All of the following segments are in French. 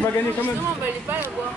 vas gagner quand même. Non, bah, il est pas là-bas.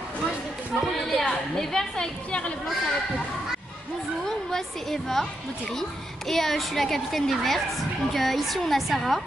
Les verts c'est avec Pierre, les blancs c'est avec moi. Bonjour, moi c'est Eva Boteri et euh, je suis la capitaine des Vertes. Donc euh, ici on a Sarah,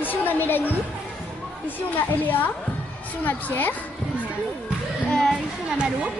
ici on a Mélanie, ici on a Eléa, ici on a Pierre, euh, ici on a Malo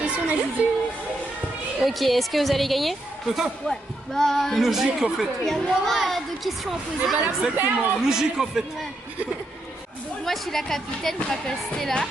et ici on a Julie. Ok, est-ce que vous allez gagner? Ouais. Bah, Logique en fait. il y a moins de questions à poser. Exactement, logique en fait. Donc, moi, je suis la capitaine. Je m'appelle Stella,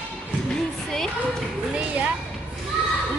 Lindsay, Léa,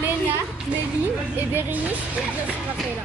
Léna, Méline et Bérénice. Et bien sûr, Raphaëla.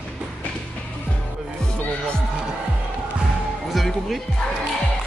Vous avez compris?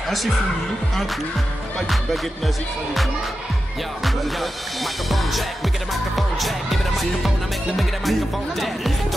Un chifouni, un coup, pas de baguette magique, rien du tout. Yo, yo, microphone check, we get a microphone check. Give it a microphone, I make the bigger the microphone dead.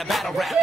a battle rap.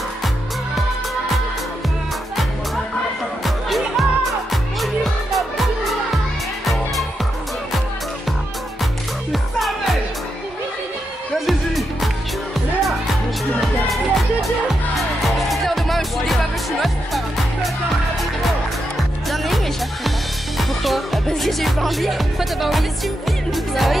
Parce que j'ai pas envie. Pourquoi t'as pas envie Tu me filmes Bah oui.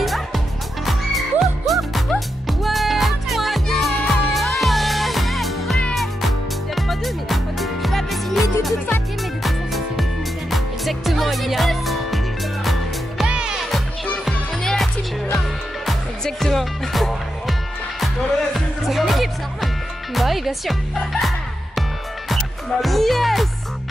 Ouais, 3-2 Il y a 3-2, mais il y a 3-2. Je vais appeler mais de toute façon, mais de toute façon. Exactement, Emilia. On est la team Exactement. C'est une équipe, ça. Bah oui, bien sûr.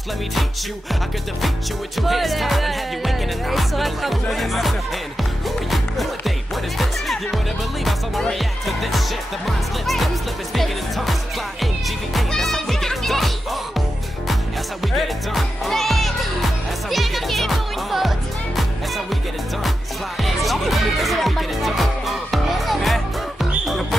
House, let me teach you. I could defeat you with two hands and have you the who are you? Who are they? What is this? You wouldn't believe how someone react to this shit. The mind slips, slip, slipping,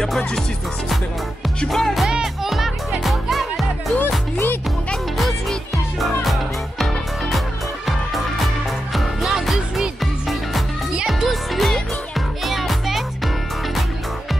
Mais y a pas, de justice dans ce terrain. Je suis pas. Ouais, on marque. On gagne 12-8. On gagne 12-8. Non, 18. 18. Il y a 12-8. Et en fait.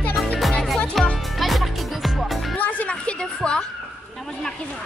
T'as marqué combien de fois, toi? Moi j'ai marqué deux fois. Moi, j'ai marqué deux fois. Ah, moi, j'ai marqué zéro.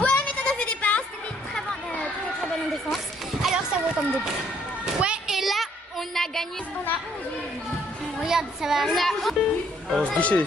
Ouais, mais t'en as fait des passes. T'étais une très bonne, euh, très bonne en défense. Alors, ça vaut comme deux points. Ouais, et là, on a gagné. On a 11. Regarde, ça va. On a On va se boucher.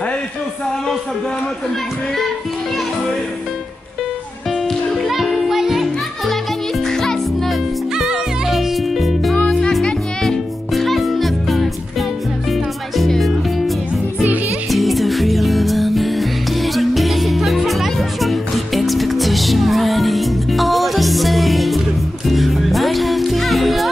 Allez les filles, on main, on se tape dans la main comme vous voulez.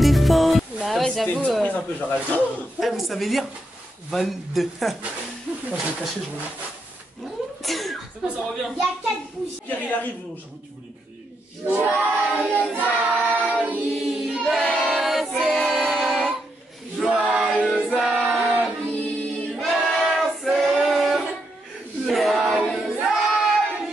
Before? Bah ouais, j'avoue. euh, un peu, genre, Eh, vous savez lire 22. Quand je l'ai caché, je reviens. Il y a 4 bougies. Pierre, il arrive, non, je tu voulais crier. Joyeux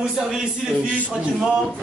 Vous servir ici, les filles, tranquillement.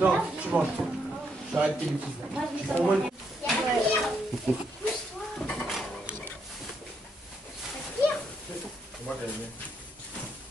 Non, tu manges. J'arrête tes bêtises.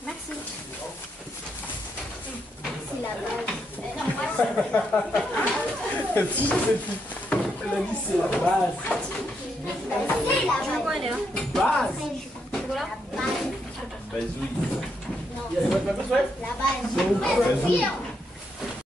Merci. C'est la base. Elle a dit c'est la base. C'est la base. Base Bazouille. Il y a pas de papier, ouais La base.